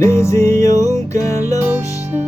နေစီယုံကလုံးရှာ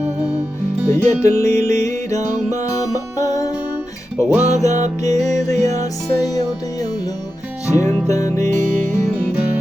တရက်တလီလေးတောင်မှမအားဘဝကပြေးစရာဆက်ရုပ်တရုပ်လုံးရှင်သန်နေရင်သာ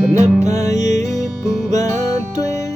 မနှက်ဖန်ရေးပူပန်တွေ့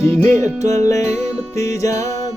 ဒီနေ့အတွက်လည်းမသေးကြ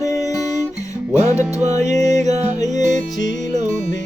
သေးဝမ်းတထွားရေးကအရေးကြီးလို့နေ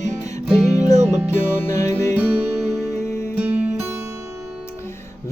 အိမ်လုံးမပြောနိုင်သေး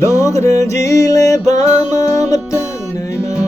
လောကရန်ကြီးလဲဘာမှမတတ်နိုင်ပါ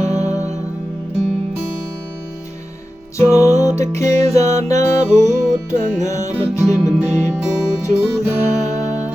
ကြောတခင်စားနာဖို့အတွက်ငါမဖြစ်မနေဖို့ကြိုးစား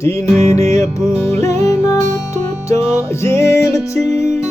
ဒီနှွေနေအပူလဲငါတွေ့တော့အရေးမကြီး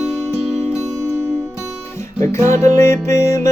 တခါတလေပင်မ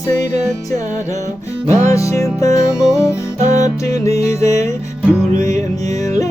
စိတ်ဓာတ်ကြတော့ငါရှင်သန်မို့အတင်းနေစေလူတွေအမြင်လဲ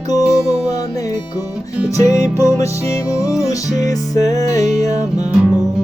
က်ခဲကိုဘဝနဲ့ကိုအချိန်ပုံမရှိဘူးရှေ့ဆက်ရမှာမို့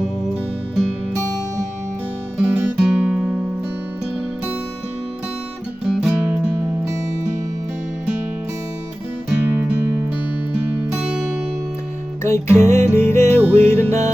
ကြိုက်ခဲနေတဲ့ဝေဒနာ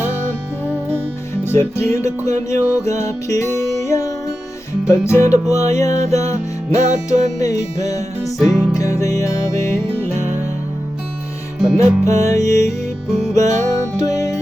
ရပြင်းတစ်ခွက်မျိုးကဖြေရပန်းချန်တစ်ပွားရတာငါတွန်းနေပန်းစိတ်ခံစ နှက်ဖန်ရေးပူပန်တွေ့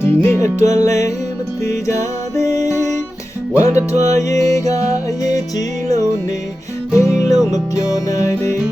ဒီနေ့အတွက်လည်းမသေးကြသေးဝမ်းတထွားရေးကအရေးကြီးလို့နေအိမ်လုံးမပြောနိုင်သေး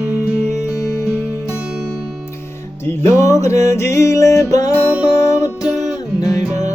ဒီလောကရန်ကြီးလဲဘာမှမတတ်နိုင်ပါ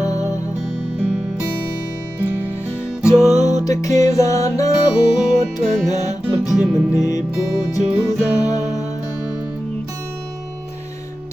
ကြောတခေစားနာဖို့အတွက်ငါမဖြစ်မနေဖို့ကြိုး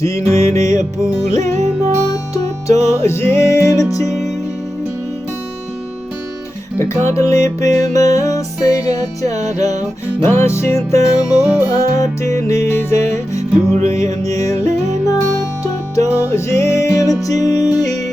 ဒီနှွေနေအပူလဲငါတော်တော်အရေးမကြီးတခါတလေပင်မစိတ်ဓာတ်ကြတော့ငါရှင်သန်မို့အတင်းနေစေလူတွေအမြင်လဲနာတော်တော်အရေးမကြီး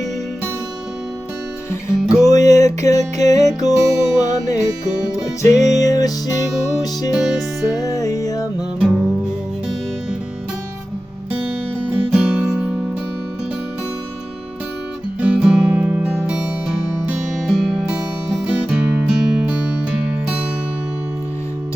ကိုယ့်ရဲ့ခက်ခဲကိုဘဝနဲ့ကိုအချိန်ရရှိဘူးရှေ့ဆက်ရမှာ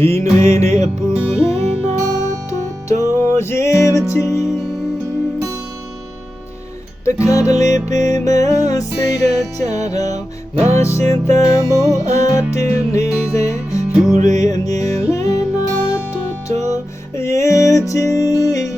ဒီနှွေနေအပူလဲနာတော်တော်ရေးမကြည့်တခါတလေပင်မစိတ်ဓာတ်ကြတော့ငါရှင်သန်မို့အတင်းနေစေလူတွေအမြင်လဲနာတော်တော်ရေးကြည့်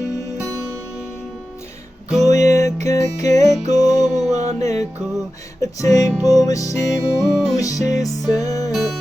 ကိုယ့်ရဲ့ခက်ခဲကိုဘဝနဲ့ကိုအချိန်ပိုမရှိဘူးရှေ့ဆက်အောင်